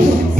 and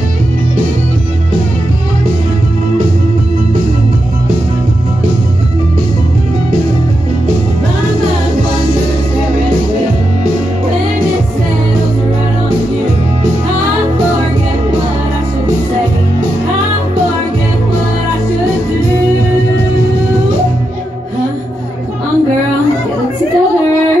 girl. Get it together.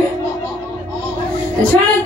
They're trying to.